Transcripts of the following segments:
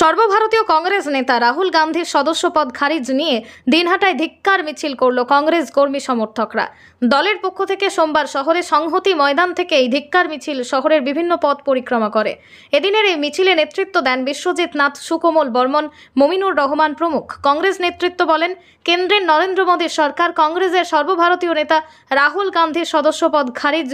সর্বভারতীয় কংগ্রেস নেতা রাহুল গান্ধীর সদস্যপদ খারিজ নিয়ে দিনহাটায় ধিক্কার মিছিল করল কংগ্রেস কর্মী সমর্থকরা। দলের পক্ষ থেকে সোমবার শহরে সংহতি ময়দান থেকে এই ধিক্কার মিছিল শহরের বিভিন্ন পথ পরিক্রমা করে। এদিনের এই মিছিলে নেতৃত্ব দেন বিশ্বজিৎ নাথ, সুকোমল বর্মন, মমিনুর রহমান প্রমুখ। কংগ্রেস নেতৃত্ব বলেন, কেন্দ্রের নরেন্দ্র মোদীর সরকার কংগ্রেসের সর্বভারতীয় নেতা রাহুল গান্ধীর সদস্যপদ খারিজ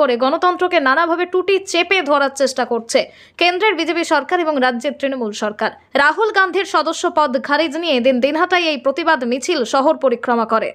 করে গণতন্ত্রকে নানাভাবে টুটি চেপে ধরার চেষ্টা করছে। কেন্দ্রের বিজেপি সরকার এবং রাজ্যের তৃণমূল সরকার। রাহুল গান্ধীর সদস্য পদ খারিজ নিয়ে দিন দিনহাটায় এই প্রতিবাদ মিছিল শহর পরিক্রমা করে।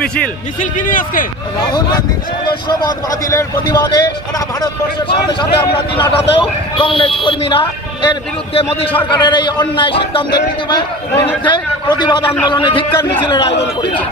মিছিল মিছিল কি নিয়ে আজকে রাহুল গান্ধীর সদস্যপদ বাতিলের প্রতিবাদে সারা ভারতবর্ষের সাথে সাথে আমরা দিনাটাতেও কংগ্রেস কর্মীরা এর বিরুদ্ধে মোদী সরকারের এই অন্যায় সিদ্ধান্তের বিরুদ্ধে প্রতিবাদ আন্দোলনে ধিক্কার মিছিলের আয়োজন করেছি।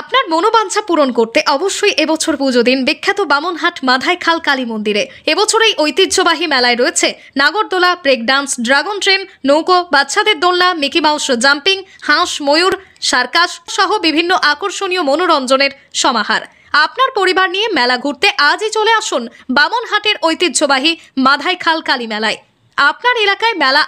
আপনার মনোবাঞ্ছা পূরণ করতে অবশ্যই এবছর পুজো দিন বিখ্যাত বামনহাট মাধাই খাল কালী মন্দিরে। এবছর এই ঐতিহ্যবাহী মেলায় রয়েছে নাগরদোলা ব্রেক ডান্স ড্রাগন ট্রেন, নৌকো, বাচ্চাদের দোলনা, মিকি মাউস জাম্পিং, হাঁস, ময়ূর, সার্কাস সহ বিভিন্ন আকর্ষণীয় মনোরঞ্জনের সমাহার। আপনার পরিবার নিয়ে মেলা ঘুরতে আজই চলে আসুন বামনহাটের ঐতিহ্যবাহী মাধাই খাল কালী মেলায়। আপনার এলাকায় মেলা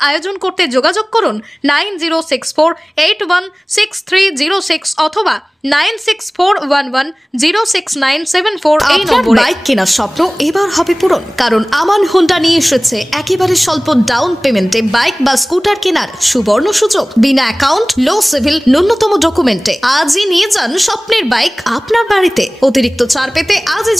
আয়োজন করতে যোগাযোগ করুন nine zero six four eight one six three zero six অথবা nine six four one one zero six nine seven four এই নম্বরে। বাইক কেনার স্বপ্ন এবার হবে পূরণ কারণ আমান হোন্ডা নিয়ে এসেছে একেবারে স্বল্প ডাউন পেমেন্টে বাইক বা স্কুটার কেনার সুবর্ণ সুযোগ। বিনা অ্যাকাউন্ট লো সিভিল ন্যূনতম ডকুমেন্টে। আজই নিয়ে যান স্বপ্নের বাইক আপনার বাড়িতে। অতিরিক্ত ছাড় পেতে আজই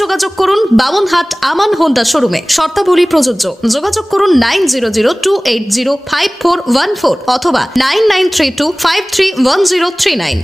যোগাযোগ করুন বামনহাট আমান হোন্ডা শোরুমে। শর্তাবলী প্রযোজ্য। যোগাযোগ করুন nine zero zero two eight zero five four one four অথবা nine nine three two five three one zero three nine